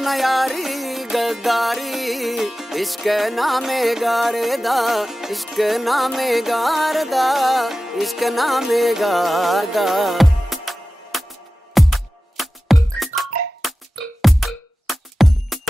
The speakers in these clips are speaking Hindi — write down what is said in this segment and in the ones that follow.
ਨਾ ਯਾਰੀ ਗਦਾਰੀ ਇਸ਼ਕ ਨਾਮੇ ਗਾਰੇ ਦਾ ਇਸ਼ਕ ਨਾਮੇ ਗਾਰ ਦਾ ਇਸ਼ਕ ਨਾਮੇ ਗਾਰ ਦਾ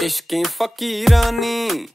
ਇਸ਼ਕੀ ਫਕੀਰਾਨੀ,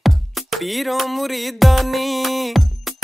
ਪੀਰੋ ਮੁਰੀਦਾਨੀ।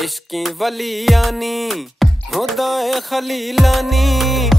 ਇਸ਼ਕੀ ਵਲੀਆਨੀ ਹੁਦਾਏ ਖਲੀਲਾਨੀ।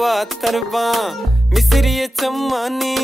तरबा मिसरी चम्मानी।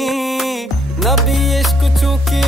नबी यश कुछ तो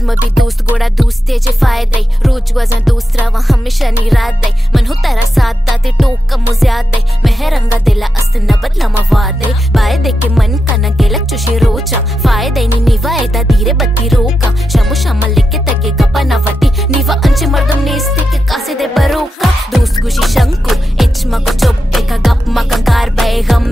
Jazz मबी दोस्त, गोडा दोस्त त्याचे फ़ायदे। रोज वज़न दोस्त रावा हमेशा निराद। मन हो तारा साथ दाते टोक मुज्याद मेहरंगा दिला असतना बदला मवादे बाय दे के मन का न गेलक चुशी रोचा। फ़ायदे नी निवा एदा धीरे बत्ती रोका। शमु शमल लेके तगे गपा नवती निवा अंचे मर्दम नेस्ते के कासे दे बरोका दोस्त गुशी शंकु, इच मको चुप बेका गप मका कार बे गम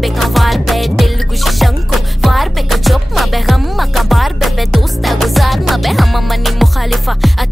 बेका वार बे दिल गुशी शंकु।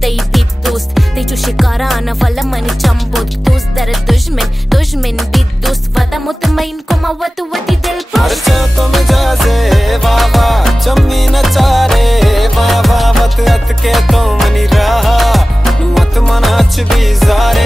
दैती दोस्त ते चुशे काराना वाला मन चंबो दोस्त दर दुश्मन दुश्मन भी दोस्त वादा मुतमइन को मवत वती दिल खुश तो मजाजे बाबा चम्मी नचा रे बाबा वत अत के तो मनी रहा मत मनाच भी जारे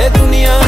ले दुनिया